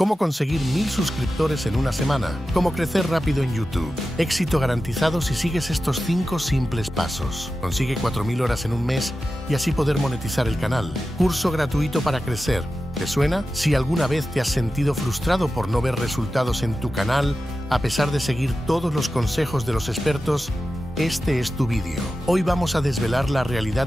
cómo conseguir mil suscriptores en una semana, cómo crecer rápido en YouTube. Éxito garantizado si sigues estos cinco simples pasos. Consigue 4.000 horas en un mes y así poder monetizar el canal. Curso gratuito para crecer. ¿Te suena? Si alguna vez te has sentido frustrado por no ver resultados en tu canal, a pesar de seguir todos los consejos de los expertos, este es tu vídeo. Hoy vamos a desvelar la realidad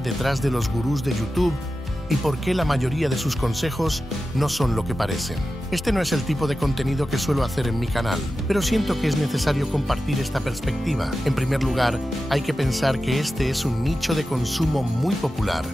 detrás de los gurús de YouTube y por qué la mayoría de sus consejos no son lo que parecen. Este no es el tipo de contenido que suelo hacer en mi canal, pero siento que es necesario compartir esta perspectiva. En primer lugar, hay que pensar que este es un nicho de consumo muy popular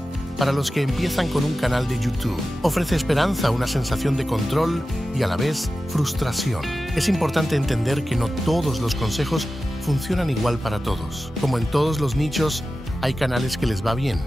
para los que empiezan con un canal de YouTube. Ofrece esperanza, una sensación de control y a la vez frustración. Es importante entender que no todos los consejos funcionan igual para todos. Como en todos los nichos, hay canales que les va bien,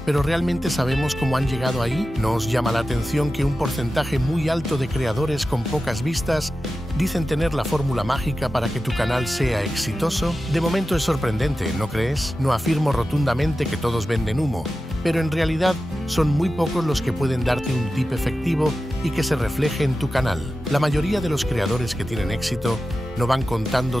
pero ¿realmente sabemos cómo han llegado ahí? ¿Nos llama la atención que un porcentaje muy alto de creadores con pocas vistas dicen tener la fórmula mágica para que tu canal sea exitoso? De momento es sorprendente, ¿no crees? No afirmo rotundamente que todos venden humo, pero en realidad son muy pocos los que pueden darte un tip efectivo y que se refleje en tu canal. La mayoría de los creadores que tienen éxito no van contando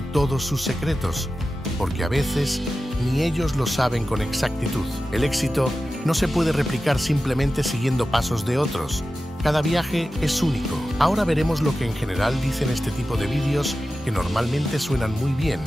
todos sus secretos, porque a veces ni ellos lo saben con exactitud. El éxito no se puede replicar simplemente siguiendo pasos de otros. Cada viaje es único. Ahora veremos lo que en general dicen este tipo de vídeos que normalmente suenan muy bien,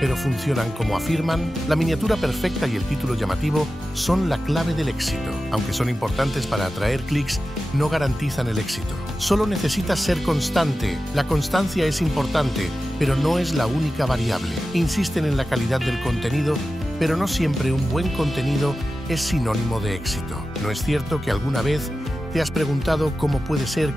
pero funcionan como afirman, la miniatura perfecta y el título llamativo son la clave del éxito. Aunque son importantes para atraer clics, no garantizan el éxito. Solo necesitas ser constante. La constancia es importante, pero no es la única variable. Insisten en la calidad del contenido, pero no siempre un buen contenido es sinónimo de éxito. ¿No es cierto que alguna vez te has preguntado cómo puede ser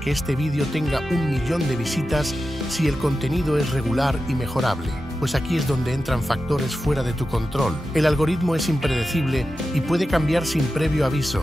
que este vídeo tenga un millón de visitas si el contenido es regular y mejorable? Pues aquí es donde entran factores fuera de tu control. El algoritmo es impredecible y puede cambiar sin previo aviso.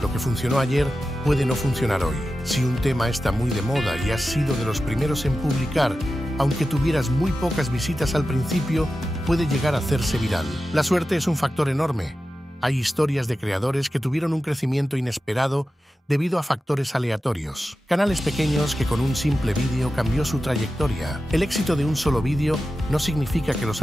Lo que funcionó ayer puede no funcionar hoy. Si un tema está muy de moda y has sido de los primeros en publicar, aunque tuvieras muy pocas visitas al principio, puede llegar a hacerse viral. La suerte es un factor enorme. Hay historias de creadores que tuvieron un crecimiento inesperado debido a factores aleatorios. Canales pequeños que con un simple vídeo cambió su trayectoria. El éxito de un solo vídeo no significa que los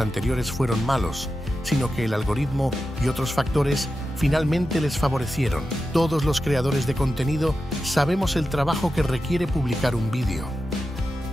anteriores fueron malos, sino que el algoritmo y otros factores finalmente les favorecieron. Todos los creadores de contenido sabemos el trabajo que requiere publicar un vídeo.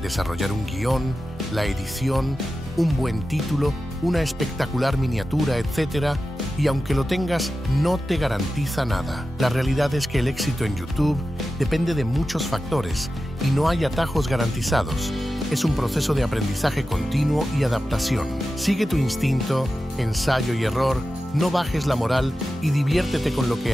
Desarrollar un guion, la edición, un buen título, una espectacular miniatura, etc., y aunque lo tengas, no te garantiza nada. La realidad es que el éxito en YouTube depende de muchos factores y no hay atajos garantizados. Es un proceso de aprendizaje continuo y adaptación. Sigue tu instinto, ensayo y error, no bajes la moral y diviértete con lo que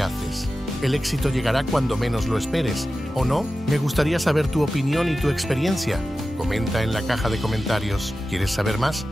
haces. El éxito llegará cuando menos lo esperes, ¿o no? Me gustaría saber tu opinión y tu experiencia. Comenta en la caja de comentarios. ¿Quieres saber más?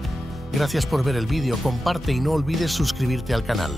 Gracias por ver el vídeo, comparte y no olvides suscribirte al canal.